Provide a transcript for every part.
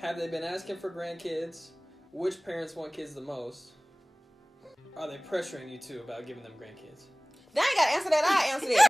Have they been asking for grandkids? Which parents want kids the most? Are they pressuring you too about giving them grandkids? They ain't gotta answer that. I answer that.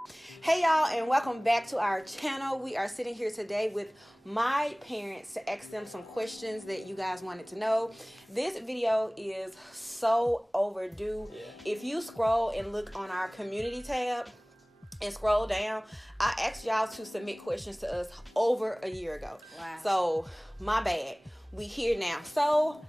hey y'all, and welcome back to our channel. We are sitting here today with my parents to ask them some questions that you guys wanted to know. This video is so overdue. Yeah. If you scroll and look on our community tab and scroll down, I asked y'all to submit questions to us over a year ago. Wow. So my bad. We here now. So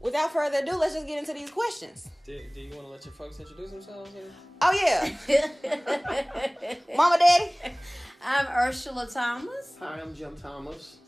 without further ado, let's just get into these questions. Do, do you want to let your folks introduce themselves? Or? Oh yeah, Mama, Daddy. I'm Ursula Thomas. Hi, I'm Jim Thomas.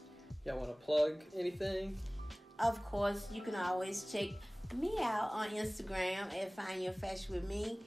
Y'all want to plug anything? Of course, you can always check me out on Instagram at Find Your Fashion with Me.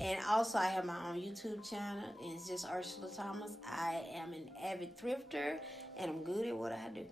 And also, I have my own YouTube channel. It's just Ursula Thomas. I am an avid thrifter, and I'm good at what I do.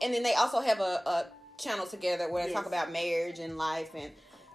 And then they also have a, a channel together where they talk about marriage and life and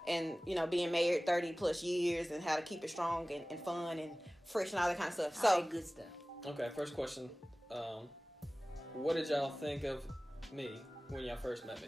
and you know being married thirty plus years and how to keep it strong and, and fun and fresh and all that kind of stuff. So So good stuff. Okay, first question. Um, what did y'all think of me when y'all first met me?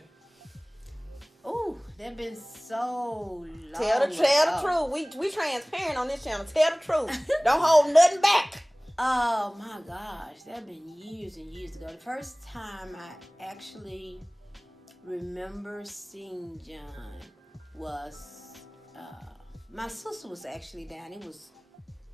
Ooh, that been so long. tell the tell the truth. We we transparent on this channel. Tell the truth. Don't hold nothing back. Oh my gosh, that been years and years ago. The first time I actually remember seeing John was uh, my sister was actually down. It was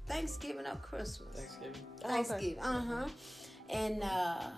Thanksgiving or Christmas. Thanksgiving. Thanksgiving. Uh huh. And uh,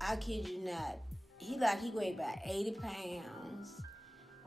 I kid you not, he like he weighed about eighty pounds,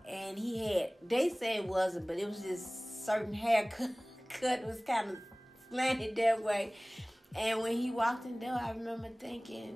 and he had. They say it wasn't, but it was just certain haircut cut was kind of slanted that way. And when he walked in the door, I remember thinking,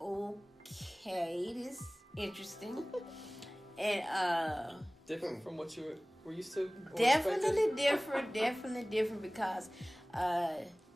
okay, this interesting. and uh Different from what you were, were used to? definitely expected? different, definitely different because uh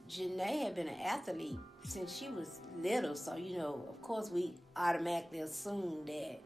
Jená had been an athlete since she was little, so you know, of course, we automatically assumed that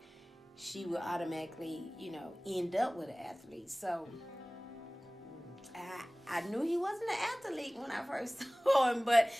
she would automatically, you know, end up with an athlete. So I I knew he wasn't an athlete when I first saw him, but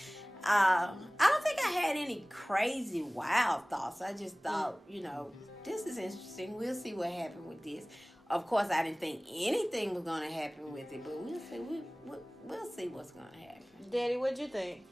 um, I don't think I had any crazy wild thoughts. I just thought, you know, this is interesting. We'll see what happened with this. Of course, I didn't think anything was going to happen with it, but we'll see. We, we, we'll see what's going to happen. Daddy, what'd you think?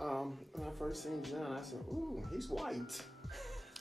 Um, when I first seen John, I said, "Ooh, he's white."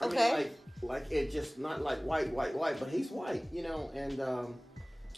I mean, Okay. like, like it just not like white, white, white, but he's white, you know. And um,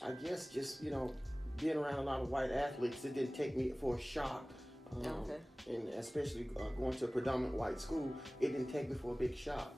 I guess just you know, being around a lot of white athletes, it didn't take me for a shock. Um, Okay. And especially uh, going to a predominant white school, it didn't take me for a big shock.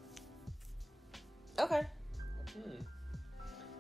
Okay. Hmm.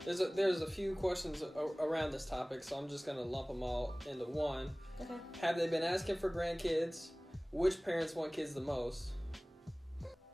There's a, there's a few questions a- around this topic, so I'm just gonna lump them all into one. Okay. Have they been asking for grandkids? Which parents want kids the most?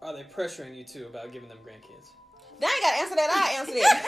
Are they pressuring you too about giving them grandkids? They ain't gotta answer that. I answer that.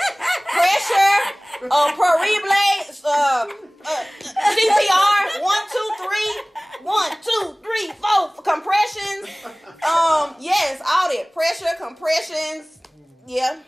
Pressure, uh, pro replay, uh, uh, CPR, one, two, three, one, two, three, four, compressions. Um, yes, all that pressure, compressions. Yeah,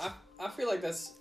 I, I feel like that's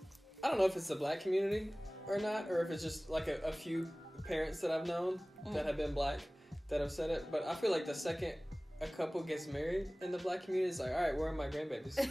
I don't know if it's the black community or not, or if it's just like a, a few parents that I've known that have been black that have said it. But I feel like the second a couple gets married in the black community, it's like, all right, where are my grandbabies?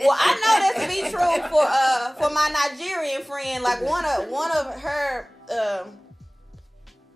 Well, I know that to be true for uh for my Nigerian friend. Like one of one of her um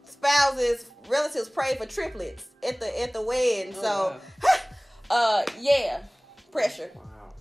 spouses relatives prayed for triplets at the at the wedding. Oh, so, uh, yeah, pressure. Wow.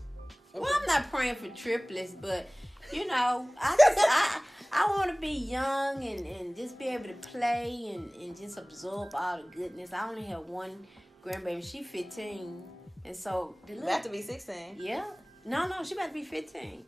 Well, I'm not praying for triplets, but you know, I just I I want to be young and and just be able to play and and just absorb all the goodness. I only have one grandbaby. She 15, and so the little, About to be sixteen. yeah. No, no, she about to be 15.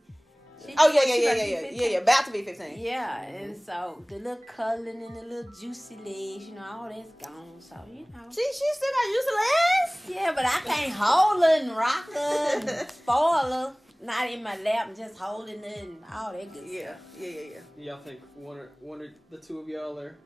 She- Oh yeah, yeah, yeah, yeah, yeah, yeah, yeah. About to be fifteen. Yeah, and mm-hmm. so the little cuddling and the little juicy legs, you know, all that's gone. So you know. She she still got used to legs. Yeah, but I can't hold her and rock her and spoil her. Not in my lap and just holding her and all that good Yeah, stuff. yeah, yeah, yeah. Y'all think one or one or the two of y'all are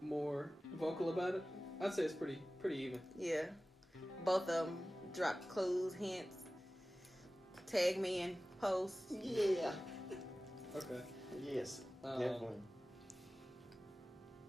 more vocal about it? I'd say it's pretty pretty even. Yeah. Both of them drop clues, hints, tag me in posts. Yeah. Okay. Yes. Um, Definitely.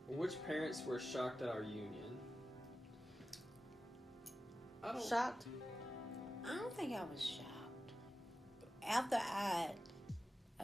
Which parents were shocked at our union? I don't. Shocked. I don't think I was shocked. After I, uh,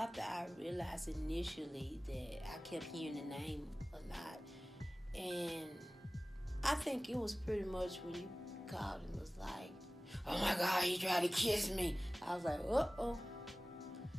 after I realized initially that I kept hearing the name a lot, and I think it was pretty much when you called and was like, "Oh my God, he tried to kiss me." I was like, "Uh oh."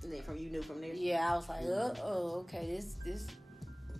And then from you knew from there. Yeah, I was like, uh oh, okay, this this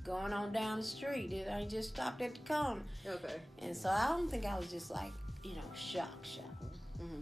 going on down the street. It I just stopped at the corner, Okay. and so I don't think I was just like, you know, shocked, shocked. Mhm.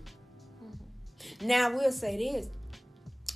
Now I will say this,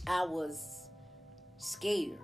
I was scared.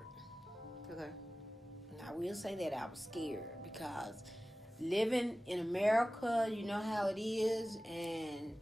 Okay. I will say that I was scared because living in America, you know how it is, and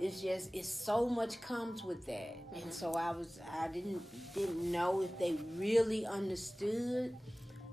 it's just it's so much comes with that. And so I was I didn't didn't know if they really understood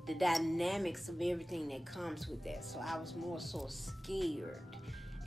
the dynamics of everything that comes with that. So I was more so scared.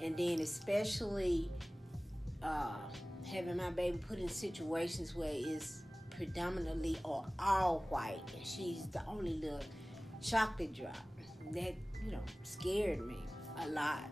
And then especially uh, having my baby put in situations where it's predominantly or all white and she's the only little chocolate drop. That, you know, scared me a lot.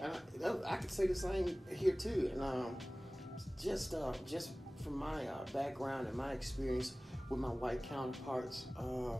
And I, I could say the same here too. And um, just uh, just from my uh, background and my experience with my white counterparts, um,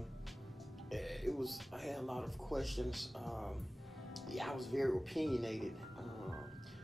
it, was I had a lot of questions. Um, yeah, I was very opinionated, um,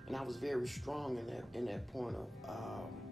and I was very strong in that in that point of um,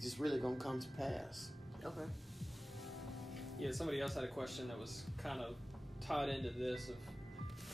just really gonna come to pass. Okay. Yeah, somebody else had a question that was kind of tied into this. Of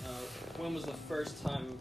uh, when was the first time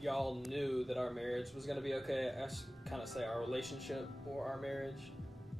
y'all knew that our marriage was going to be okay? I should kind of say our relationship or our marriage.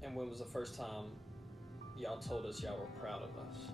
And when was the first time y'all told us y'all were proud of us?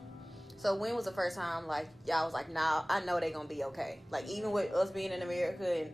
So when was the first time like y'all was like, nah, I know they're gonna be okay. Like even with us being in America and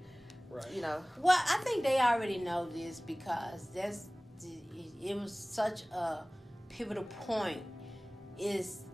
Right. you know, Well, I think they already know this because that's it was such a pivotal point. Is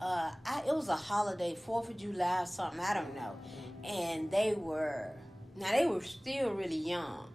uh, I, it was a holiday, Fourth of July or something. I don't know, and they were now they were still really young,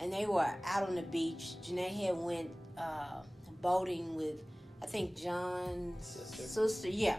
and they were out on the beach. Jená had went uh, boating with I think John's Sister. sister yeah,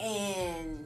and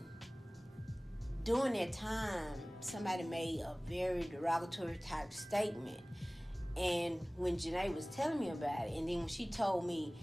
during that time, somebody made a very derogatory type statement. And when Jená was telling me about it, and then when she told me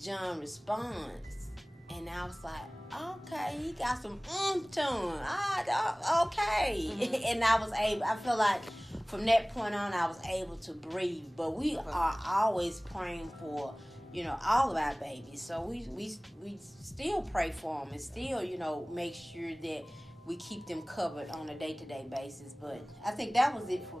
John responds, and I was like, okay, he got some oomph to him. Ah, okay. and I was able, I feel like from that point on, I was able to breathe. But we are always praying for, you know, all of our babies. So we, we, we still pray for them and still, you know, make sure that we keep them covered on a day to day basis. But I think that was it for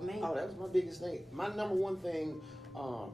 me. Oh, that was my biggest thing. My number one thing um,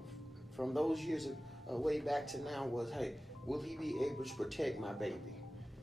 from those years of, uh, way back to now was, hey, will he be able to protect my baby?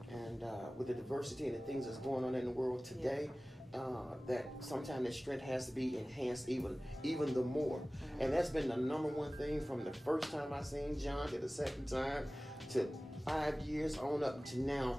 And uh, with the diversity and the things that's going on in the world today, uh, that sometimes that strength has to be enhanced even even the more. And that's been the number one thing from the first time I seen John to the second time to five years on up to now.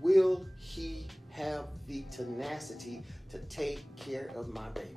Will he have the tenacity to take care of my baby?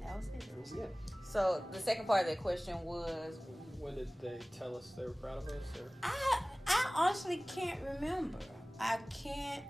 That was it. That was it. so the second part of that question was When did they tell us they were proud of us? Or? I I honestly can't remember. I can't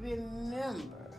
remember.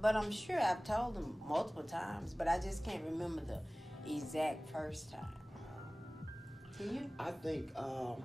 But I'm sure I've told them multiple times, but I just can't remember the exact first time. Can you? I think um,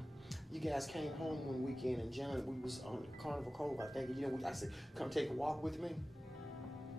you guys came home one weekend and John, we was on Carnival Cove. I think you know. I said, "Come take a walk with me."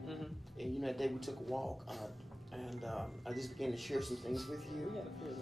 Mm-hmm. And you know that day we took a walk, uh, and um, I just began to share some things with you. had a few of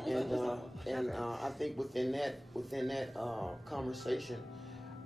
those. And uh, and uh, I think within that within that uh, conversation,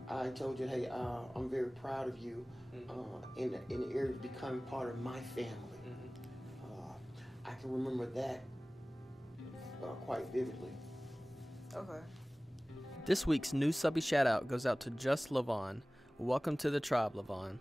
I told you, "Hey, uh, I'm very proud of you Mhm. uh, in the, in the area of becoming part of my family." Mhm. Uh, I can remember that uh, quite vividly. okay. This week's new subby shout out goes out to Just Levon. Welcome to the tribe, Levon.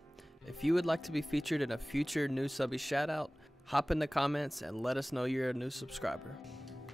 If you would like to be featured in a future new subby shout out, hop in the comments and let us know you're a new subscriber.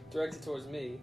Directed towards me,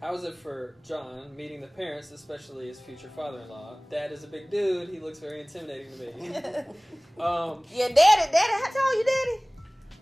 how is it for John meeting the parents, especially his future father in law? Dad is a big dude, he looks very intimidating to me. um, Yeah, daddy, daddy, how tall you, daddy?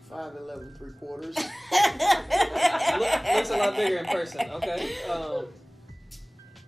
Five eleven three quarters. look, looks a lot bigger in person. Okay. Um,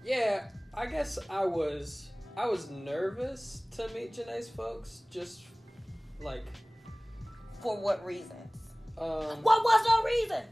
yeah, I guess I was I was nervous to meet Jená's folks, just like For what reasons? um, What was the reason?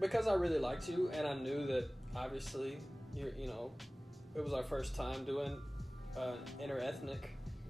because I really liked you, and I knew that obviously you you know it was our first time doing an interethnic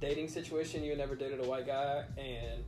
dating situation. You had never dated a white guy, and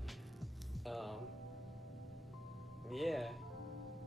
um, yeah,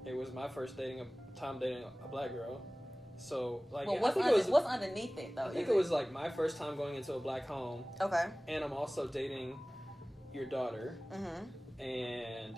it was my first dating a time dating a black girl. So like Well, what's, under, was what's underneath it though? I think Is it was like my first time going into a black home, okay. and I'm also dating your daughter, Mm-hmm. and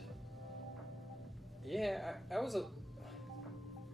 yeah, I, I was a,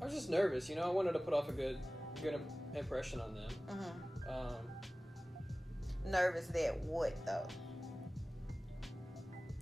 I was just nervous. You know, I wanted to put off a good, good impression on them. Mm-hmm. Um, Nervous that what though?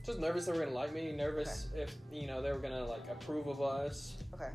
just nervous they were gonna like me. Nervous if you know they were gonna like approve of us. Okay.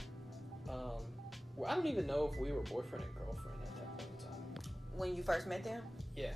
Um, well, I don't even know if we were boyfriend and girlfriend at that point in time. When you first met them? Yeah,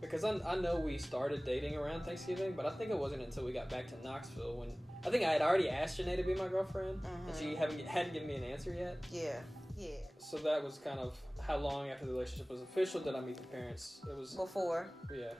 because I, I know we started dating around Thanksgiving, but I think it wasn't until we got back to Knoxville when I think I had already asked Jená to be my girlfriend, and Mhm. she haven't hadn't given me an answer yet. Yeah. Yeah. So that was kind of how long after the relationship was official did I meet the parents? It was Before. yeah.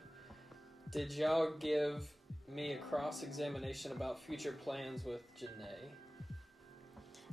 Did y'all give me a cross examination about future plans with Jená?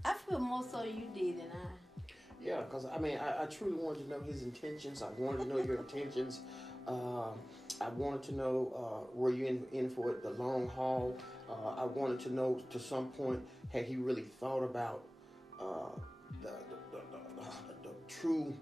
I feel more so you did than I. Yeah, because I mean, I, I truly wanted to know his intentions. I wanted to know your intentions. Um, I wanted to know uh, were you in, in for it the long haul. Uh, I wanted to know to some point had he really thought about uh, the, the, the, the, the true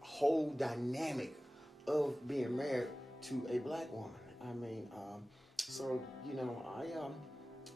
whole dynamic of being married to a black woman. I mean, um, so you know, I um,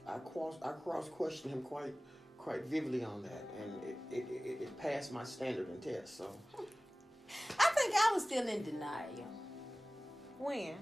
I cross I cross questioned him quite quite vividly on that, and it, it, it, it passed my standard and test. So I think I was still in denial. When?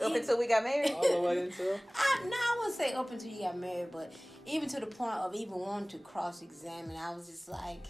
Up until we got married? All the way until I, no, I wouldn't say up until you got married, but even to the point of even wanting to cross examine, I was just like,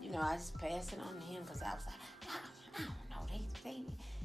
you know, I just passed it on to him because I was like, I, I don't know, they, they,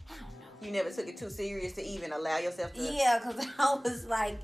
I don't know. You never took it too serious to even allow yourself to. Yeah, because I was like,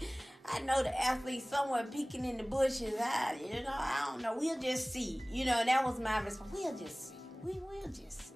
I know the athlete somewhere peeking in the bushes. I, you know, I don't know. We'll just see. You know, that was my response. We'll just see. We will just see.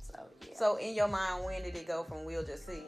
So yeah. So in your mind, when did it go from we'll just see?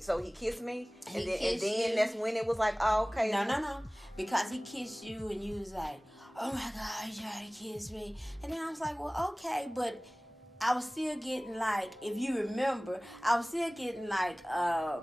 So he kissed me, and He then, and then you. that's when it was like, oh, okay. No, no, no. Because he kissed you and you was like, oh my God, you tried to kiss me. And then I was like, well, okay. But I was still getting like, if you remember, I was still getting like, um,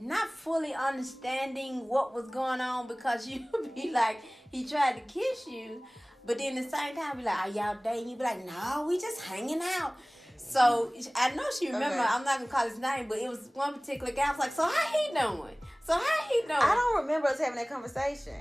not fully understanding what was going on because you be like, he tried to kiss you. But then at the same time, be like, are y'all dating? You be like, no, we just hanging out. So I know she remember. Okay. I'm not gonna call his name, but it was one particular guy. I was like, "So how he doing? So how he doing?" I don't remember us having that conversation.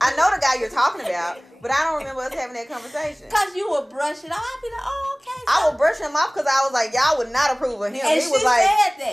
I know the guy you're talking about, but I don't remember us having that conversation. Cause you would brush it off. I'd be like, "Oh, okay." I so- would brush him off because I was like, y'all would not approve of him. And he she was like,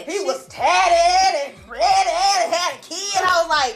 he She- was tatted and redhead and had a kid. I was like,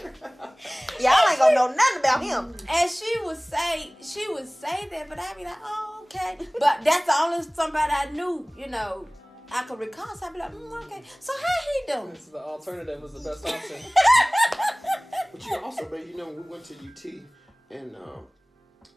y'all ain't gonna know nothing about him. And she would say, she would say that, but I'd be like, "Oh, okay." But that's the only somebody I knew, you know, I could recall. So I'd be like, mm, "Okay." So how he doing? this is the alternative was the best option. But you also, babe, you know, we went to UT and um,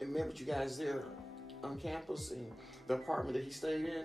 and met with you guys there on campus and the apartment that he stayed in.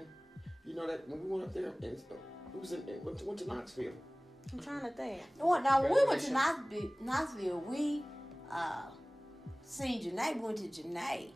You know that when we went up there and uh, we was in went to, went to Knoxville. I'm trying to think. Well, now we went to Knoxville, Knoxville we uh, seen Jená. We went to Jená.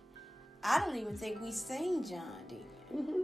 I don't even think we seen John then. Mm-hmm.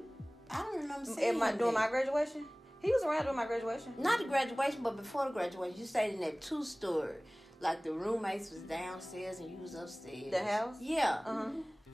I don't remember seeing Am I him doing then. my graduation? He was around doing my graduation. Not the graduation, but before the graduation. You stayed in that two story. Like the roommates was downstairs and you was upstairs. The house? Yeah. Uh huh.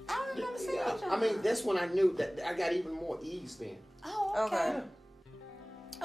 I don't remember seeing Yeah, John. I mean that's when I knew that I got even more ease then. Oh, okay.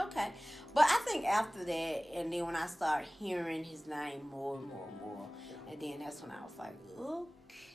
Okay. okay. But I think after that, and then when I started hearing his name more and more and more, and then that's when I was like,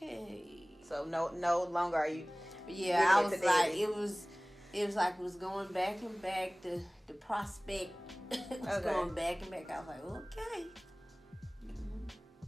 okay. So no, no longer are you. Yeah, I was like, it was, it was like it was going back and back. The the prospect was Okay. going back and back. I was like, okay.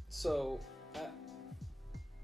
So, I,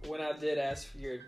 when I did ask for your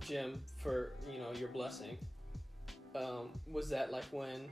Jim for you know your blessing, um, was that like when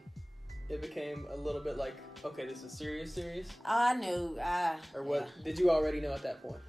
it became a little bit like okay, this is serious, serious, Oh, I knew. I or what? Did you already know at that point?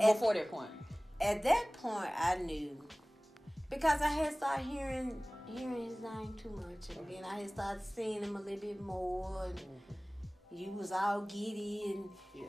At- Before that point. at that point I knew because I had started hearing hearing his name too much, and then I had started seeing him a little bit more. And mm-hmm. you was all giddy and Yeah.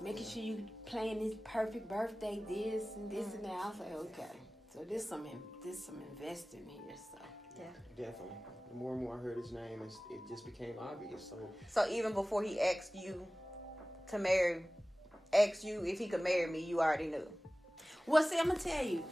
making sure you playing this perfect birthday, this and this and that. I was like, mm-hmm. okay, so this some in- this some investing here. So Yeah. Definitely. The more and more I heard his name, it's, it just became obvious. So So even before he asked you to marry, asked you if he could marry me, you already knew. Well, see, I'm gonna tell you.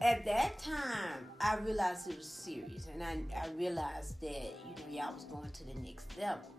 At that time, I realized it was serious, and I, I realized that you know y'all was going to the next level.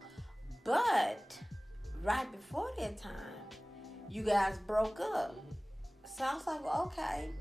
But right before that time, you guys broke up. So I was like, well, okay.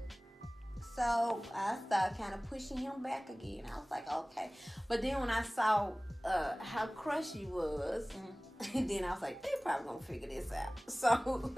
So I started kind of pushing him back again. I was like, okay. But then when I saw uh, how crushed he was, then I was like, they probably gonna figure this out. So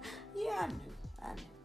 yeah, I knew. I knew.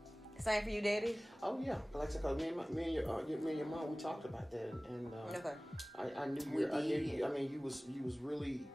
Same for you, Daddy. Oh yeah, but like I said, 'cause me and my, me and your, uh, your me and your mom, we talked about that, and, and uh, Okay. I, I knew We you. I knew you. I mean, you was you was really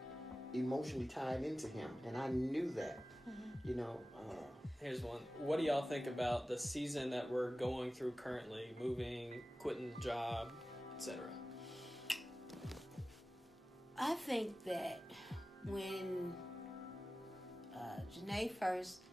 emotionally tied into him, and I knew that. Mm-hmm. You know, uh, Here's one. What do y'all think about the season that we're going through currently? Moving, quitting the job, etc. I think that when uh, Jená first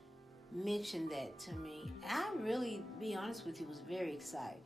mentioned that to me, I really, be honest with you, was very excited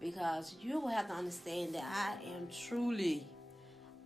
because you will have to understand that I am truly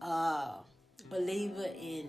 a believer in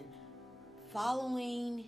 following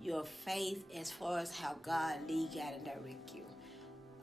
your faith as far as how God lead, guide, and direct you.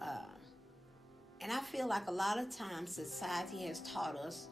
Uh, and I feel like a lot of times society has taught us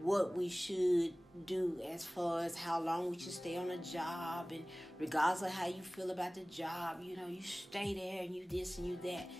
what we should do as far as how long we should stay on a job and regardless of how you feel about the job you know you stay there and you this and you that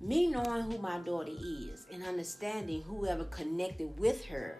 me knowing who my daughter is and understanding whoever connected with her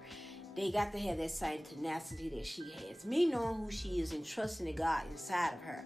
they got to have that same tenacity that she has me knowing who she is and trusting the god inside of her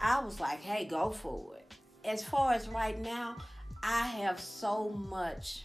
i was like hey go for it as far as right now i have so much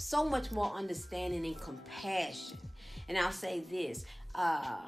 so much more understanding and compassion. And I'll say this, uh,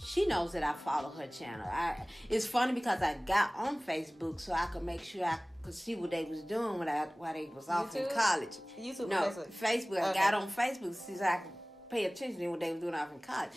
she knows that I follow her channel. I it's funny because I got on Facebook so I could make sure I could see what they was doing when I while they was off in college. YouTube, No, Facebook. Facebook. I Okay. got on Facebook so I could pay attention to what they were doing off in college.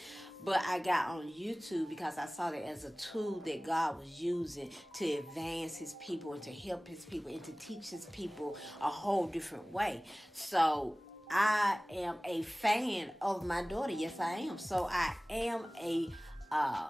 But I got on YouTube because I saw that as a tool that God was using to advance his people and to help his people and to teach his people a whole different way. So I am a fan of my daughter. Yes, I am. So I am a uh,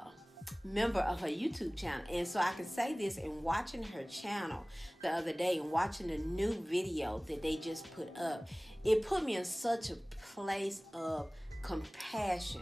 member of her YouTube channel. And so I can say this in watching her channel the other day and watching the new video that they just put up, it put me in such a place of compassion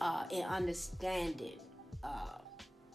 uh, and understanding uh,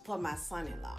for my son in law.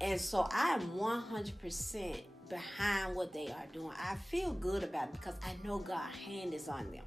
And so I am 100% behind what they are doing. I feel good about it because I know God's hand is on them.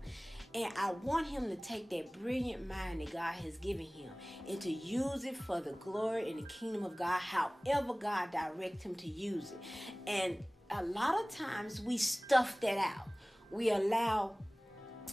And I want him to take that brilliant mind that God has given him and to use it for the glory and the kingdom of God, however God directs him to use it. And a lot of times we stuff that out. We allow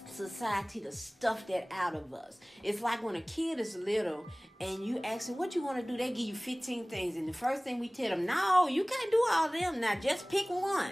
society to stuff that out of us. It's like when a kid is little and you ask them what you want to do, they give you 15 things. And the first thing we tell them, no, you can't do all them. Now just pick one.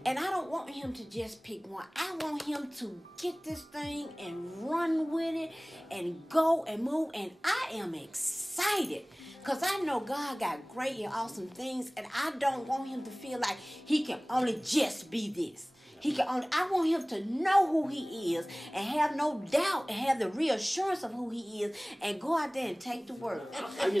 And I don't want him to just pick one. I want him to get this thing and run with it and go and move. And I am excited because I know God got great and awesome things. And I don't want him to feel like he can only just be this. He can only, I want him to know who he is and have no doubt and have the reassurance of who he is and go out there and take the word. I, you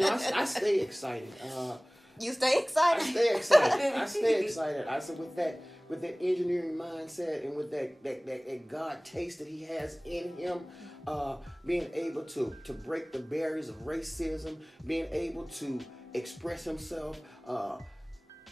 know, I, I stay excited. Uh, You stay I excited. stay excited. I stay excited. I said with that with that engineering mindset and with that that, that, that God taste that He has in him, uh, being able to to break the barriers of racism, being able to express himself. Uh,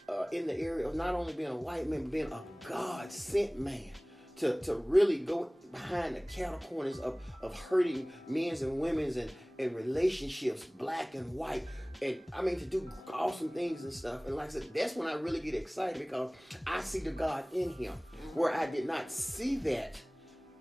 uh, in the area of not only being a white man, but being a God sent man to, to really go behind the cattle corners of, of hurting men's and women's and, and relationships, black and white. And I mean, to do awesome things and stuff. And like I said, that's when I really get excited because I see the God in him where I did not see that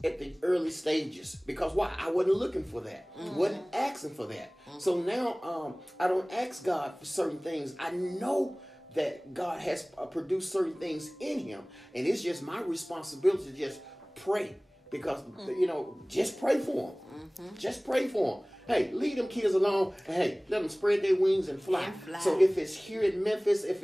at the early stages because why I wasn't looking for that, wasn't asking for that. So now um, I don't ask God for certain things. I know that God has uh, produced certain things in him, and it's just my responsibility to just pray because Mm. you know just pray for them, Mm-hmm. just pray for them. Hey, leave them kids alone, and hey, let them spread their wings and fly. And fly. So if it's here in Memphis, if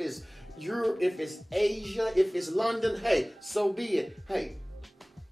it's Europe, if it's Asia, if it's London, hey, so be it. Hey,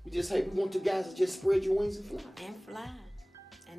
we just hey, we want you guys to just spread your wings and fly. and fly.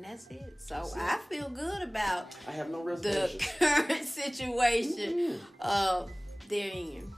And that's it. So I feel good about I have no the current situation Mm. uh, they're in.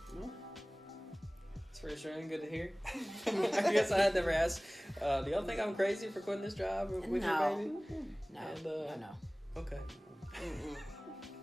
It's reassuring. Good to hear. I guess I had never asked. Uh, do y'all think I'm crazy for quitting this job with No. your baby? No, And, uh, no, no. Okay.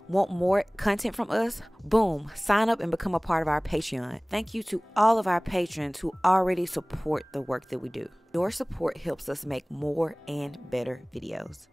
Want more content from us? Boom, sign up and become a part of our Patreon. Thank you to all of our patrons who already support the work that we do. Your support helps us make more and better videos.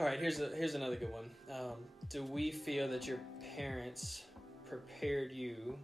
All right. Here's a here's another good one. Um, do we feel that your parents prepared you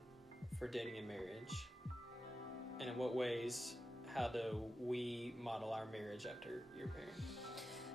for dating and marriage? And in what ways? How do we model our marriage after your parents?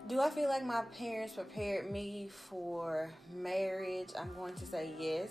Do I feel like my parents prepared me for marriage? I'm going to say yes.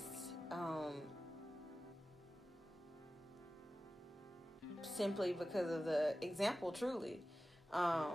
Um, simply because of the example, truly. Um,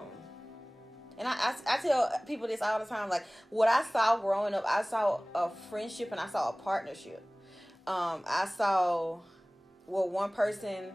and I, I, I tell people this all the time. Like, what I saw growing up, I saw a friendship and I saw a partnership. Um, I saw well, one person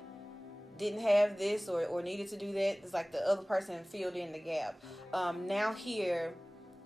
didn't have this or, or needed to do that. It's like the other person filled in the gap. Um, now here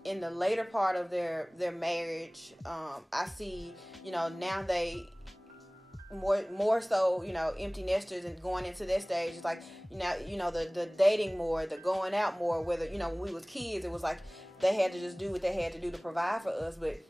in the later part of their their marriage, um, I see you know now they more more so you know empty nesters and going into that stage it's like you know you know the the dating more the going out more whether you know when we was kids it was like they had to just do what they had to do to provide for us. But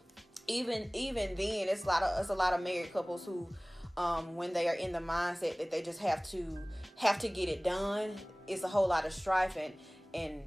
even even then it's a lot of it's a lot of married couples who um, when they are in the mindset that they just have to have to get it done it's a whole lot of strife and and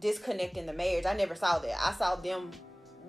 disconnecting the marriage. I never saw that. I saw them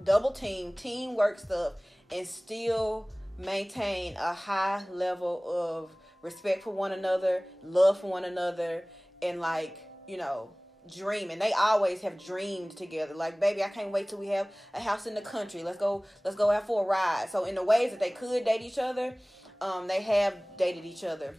double team teamwork stuff and still maintain a high level of respect for one another love for one another and like you know dream and they always have dreamed together. Like baby i can't wait till we have a house in the country. Let's go let's go out for a ride. So in the ways that they could date each other um, they have dated each other.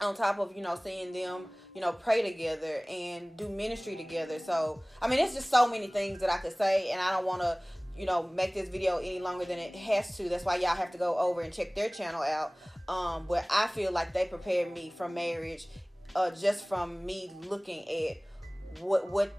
On top of you know seeing them you know pray together and do ministry together. So i mean it's just so many things that i could say and i don't want to you know make this video any longer than it has to. That's why y'all have to go over and check their channel out. Um but i feel like they prepared me for marriage uh just from me looking at what what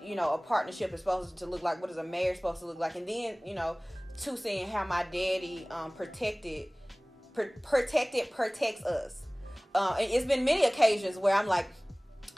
you know a partnership is supposed to look like. What is a marriage supposed to look like? And then you know to seeing how my daddy um protected pr- protected protects us. Uh, and it's been many occasions where I'm like,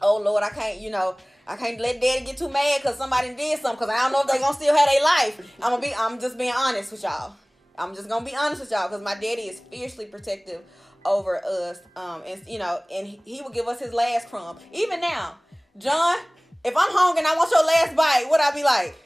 oh Lord, I can't, you know, I can't let daddy get too mad because somebody did something because I don't know if they gonna still have their life. I'm gonna be, I'm just being honest with y'all. I'm just gonna be honest with y'all because my daddy is fiercely protective over us. Um, and you know, and he, will give us his last crumb. Even now, John, if I'm hungry and I want your last bite, what I be like?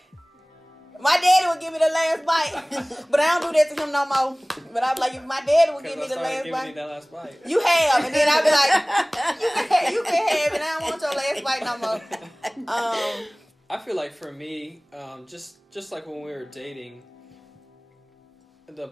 My daddy would give me the last bite, but I don't do that to him no more. But I'm like, if my daddy would give me the last bite, you that last bite. you have, and then I'll be like, you can, have, you can have it. I don't want your last bite no more. Um, I feel like for me, um, just just like when we were dating, the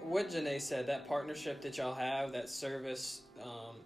what Jená said, that partnership that y'all have, that service um,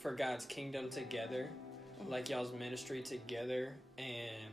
for God's kingdom together, like y'all's ministry together, and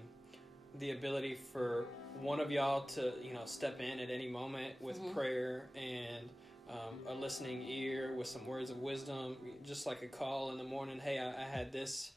the ability for one of y'all to you know step in at any moment with prayer and um, a listening ear with some words of wisdom, just like a call in the morning. Hey, I, I had this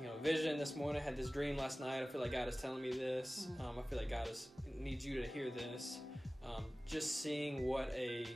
you know, vision this morning. I had this dream last night. I feel like God is telling me this. Um, I feel like God is needs you to hear this. Um, just seeing what a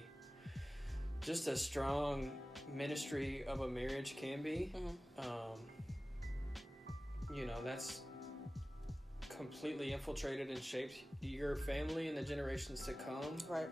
just a strong ministry of a marriage can be. Um, you know, that's completely infiltrated and shaped your family and the generations to come. right.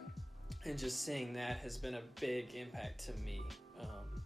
And just seeing that has been a big impact to me. Um,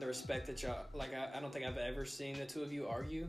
the respect that y'all like, I, I don't think I've ever seen the two of you argue.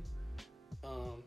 Um,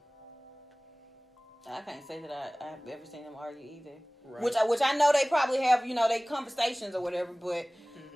I can't say that I, I've ever seen them argue either. right. Which I, which I know they probably have, you know, they conversations or whatever. But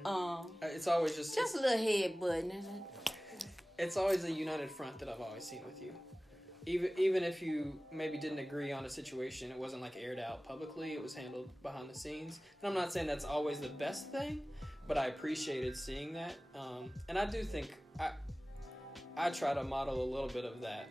Mm-hmm. um, it's always just, Just a little head button. it's always a united front that I've always seen with you. Even even if you maybe didn't agree on a situation, it wasn't like aired out publicly. It was handled behind the scenes. And I'm not saying that's always the best thing, but I appreciated seeing that. Um, and I do think I I try to model a little bit of that.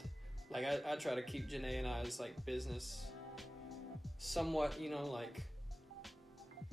Like I, I try to keep Jená and I's like business somewhat, you know, like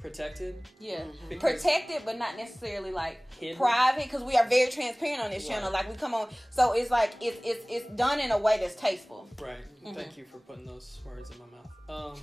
protected. Yeah, Because- protected, but not necessarily like Hidden. private, because we are very transparent on this Right. channel. Like we come on, so it's like it's it's it's done in a way that's tasteful. Right. Mm-hmm. Thank you for putting those words in my mouth. Um,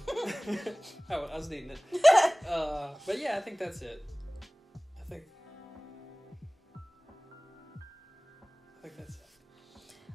I, I was needing it. Uh, but yeah, I think that's it. I think. I think that's it.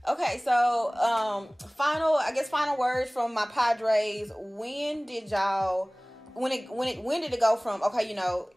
Okay, so um, final, I guess, final words from my Padres. When did y'all? When it when it when did it go from okay, you know,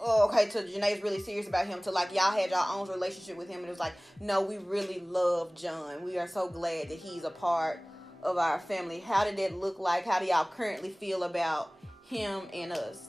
oh, okay, to Jená's really serious about him to like y'all had y'all own relationship with him and it was like, no, we really love John. We are so glad that he's a part of our family. How did that look like? How do y'all currently feel about him and us?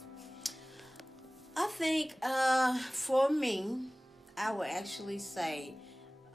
I think uh, for me, I would actually say,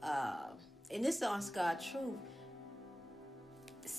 uh, and this is God truth,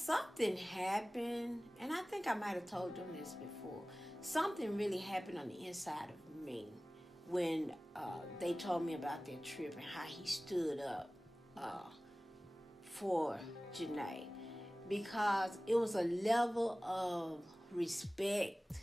something happened, and I think I might have told them this before. Something really happened on the inside of me when uh, they told me about their trip and how he stood up uh, for Jená. Because it was a level of respect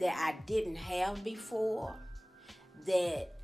that I didn't have before that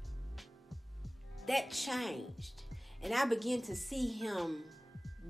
that changed and I began to see him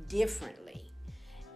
differently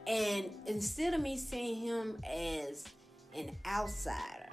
and instead of me seeing him as an outsider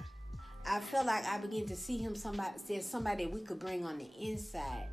I felt like I began to see him somebody as somebody we could bring on the inside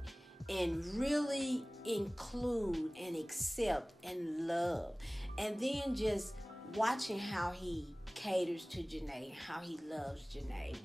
and really include and accept and love. And then just watching how he caters to Jená, how he loves Jená,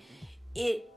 it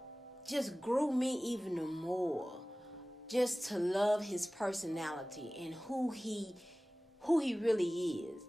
just grew me even more just to love his personality and who he who he really is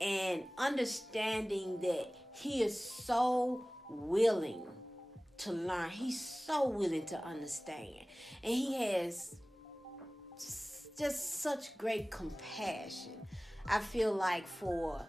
and understanding that he is so willing to learn. He's so willing to understand. And he has just such great compassion. I feel like for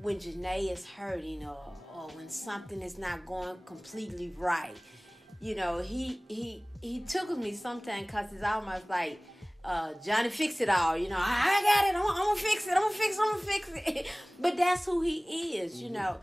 when Jená is hurting or, or when something is not going completely right, you know, he he he tickles me sometimes because it's almost like uh, Johnny fix it all. You know, I, got it. I'm, I'm gonna fix it. I'm gonna fix it. I'm gonna fix it. but that's who he is, you know.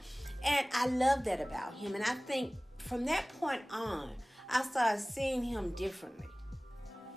And I love that about him. And I think from that point on, I started seeing him differently.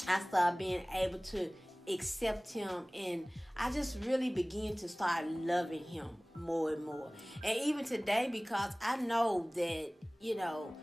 I started being able to accept him and I just really began to start loving him more and more. And even today because I know that, you know,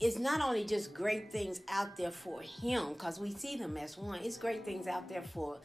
it's not only just great things out there for him because we see them as one. It's great things out there for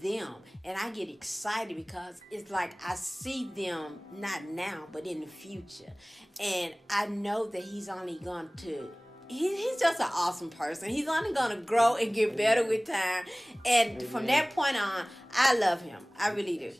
them and I get excited because it's like I see them not now but in the future and I know that he's only going to he, he's just an awesome person. He's only gonna grow and get better with time. And from that point on, I love him. I really do.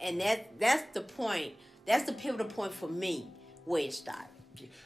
And that that's the point. That's the pivotal point for me where it started.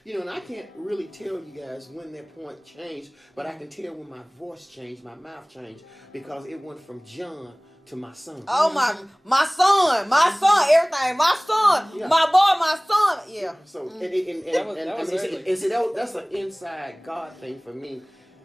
You know, and I can't really tell you guys when that point changed, but I can tell when my voice changed, my mouth changed, because it went from John to my son. Oh my, my son, my son, everything, my son, Yeah. my boy, my son. Yeah. So and, mm. and, and, and, That was- and, that was I mean, and see, that, that's an inside God thing for me,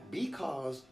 because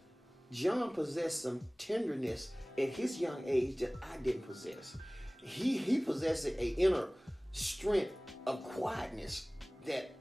John possessed some tenderness at his young age that I didn't possess. He he possessed a inner strength of quietness that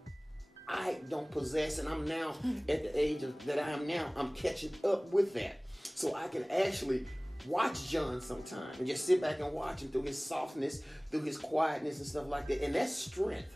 I don't possess, and I'm now at the age of, that I am now. I'm catching up with that, so I can actually watch John sometime and just sit back and watch him through his softness, through his quietness and stuff like that, and that's strength.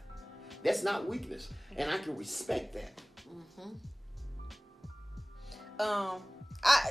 That's not weakness, and I can respect that. Mm-hmm. Um, I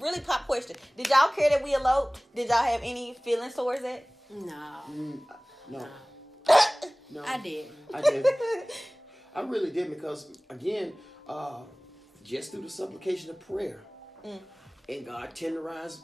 really pop question. Did y'all care that we eloped? Did y'all have any feelings towards it? No, Mm, no, no, I did. I did. I really did because again, uh, just through the supplication of prayer, and God tenderized.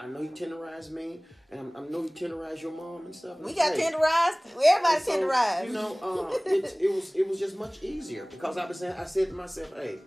I know He tenderized me, and I, I know He tenderized your mom and stuff. We got Hey, tenderized. Everybody And so, tenderized. You know, uh, it, it was it was just much easier because I was saying I said to myself, hey,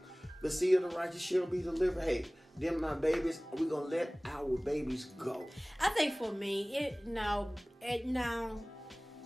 the seed of the righteous shall be delivered. Hey, them my babies. We're gonna let our babies go. I think for me, it now, it now,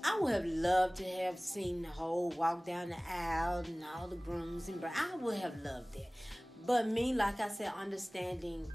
I would have loved to have seen the whole walk down the aisle and all the grooms and bri- I would have loved that. But me, like I said, understanding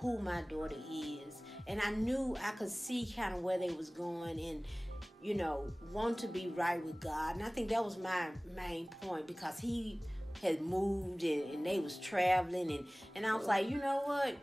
who my daughter is, and I knew I could see kind of where they was going and. You know, want to be right with God, and I think that was my main point because he had moved and, and they was traveling, and and I was like, you know what,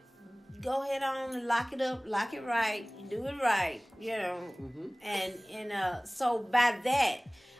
go ahead on and lock it up, lock it right, do it right, you know. Mm-hmm. And and uh, so by that,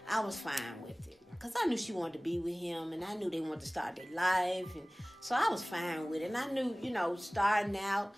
I was fine with it because I knew she wanted to be with him, and I knew they wanted to start their life, and so I was fine with it. And I knew, you know, starting out,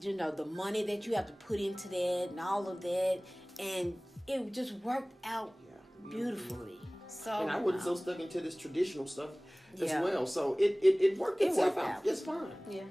you know, the money that you have to put into that and all of that, and it just worked out Yeah. beautifully. So And I wasn't um, so stuck into this traditional stuff as Yeah. well. So it it, it worked It itself worked out out. just fine. yeah.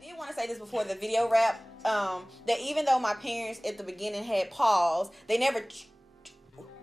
I did want to say this before the video wrap. Um, that even though my parents at the beginning had pause, they never,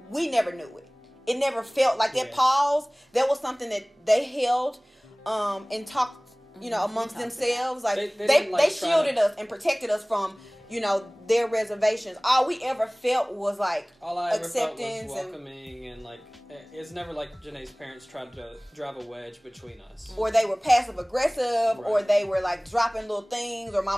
we never knew it. It never felt like that Yeah. pause. That was something that they held, um, and talked, you know, amongst talked about themselves. Like They- they, they they, like, to- shielded us and protected us from, you know, their reservations. All we ever felt was like All I ever felt acceptance was welcoming and like eh, it's never like Jená's parents tried to drive a wedge between us. or they were passive aggressive, or they were like dropping little things, or my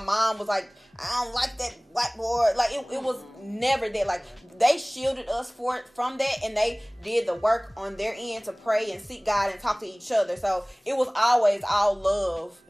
mom was like, I don't like that whiteboard. Like it, it was never that. Like they shielded us for it from that, and they did the work on their end to pray and seek God and talk to each other. So it was always all love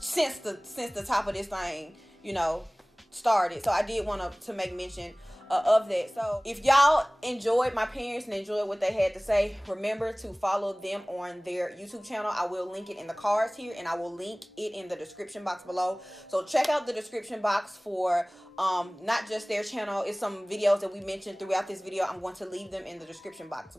since the since the top of this thing, you know, started. So I did want to to make mention uh, of that. So if y'all enjoyed my parents and enjoyed what they had to say, remember to follow them on their YouTube channel. I will link it in the cards here, and I will link it in the description box below. So check out the description box for um not just their channel it's some videos that we mentioned throughout this video i'm going to leave them in the description box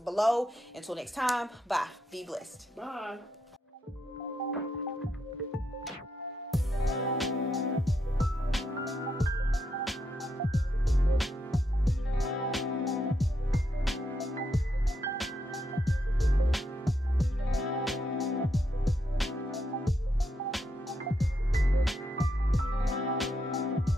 below until next time bye be blessed Bye.